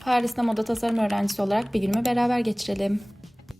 Paris'te moda tasarım öğrencisi olarak bir günümü beraber geçirelim.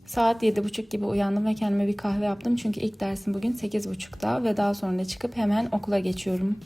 Saat 7.30 gibi uyandım ve kendime bir kahve yaptım çünkü ilk dersim bugün 8.30'da ve daha sonra çıkıp hemen okula geçiyorum.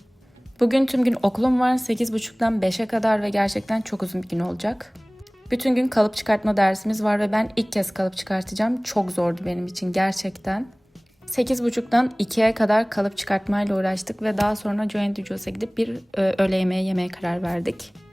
Bugün tüm gün okulum var 8.30'dan 5'e kadar ve gerçekten çok uzun bir gün olacak. Bütün gün kalıp çıkartma dersimiz var ve ben ilk kez kalıp çıkartacağım. Çok zordu benim için gerçekten. 8.30'dan 2'ye kadar kalıp çıkartmayla uğraştık ve daha sonra Joanne Ducos'a gidip bir e, öğle yemeği yemeye karar verdik.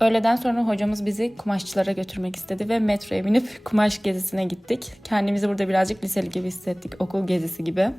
Öğleden sonra hocamız bizi kumaşçılara götürmek istedi ve metroya binip kumaş gezisine gittik. Kendimizi burada birazcık liseli gibi hissettik, okul gezisi gibi.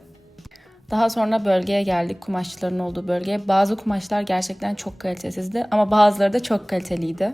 Daha sonra bölgeye geldik, kumaşçıların olduğu bölgeye. Bazı kumaşlar gerçekten çok kalitesizdi ama bazıları da çok kaliteliydi.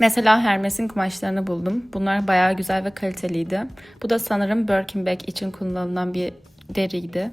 Mesela Hermes'in kumaşlarını buldum. Bunlar bayağı güzel ve kaliteliydi. Bu da sanırım Birkenback için kullanılan bir deriydi.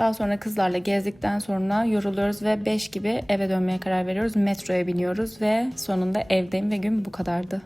Daha sonra kızlarla gezdikten sonra yoruluyoruz ve 5 gibi eve dönmeye karar veriyoruz. Metroya biniyoruz ve sonunda evdeyim ve gün bu kadardı.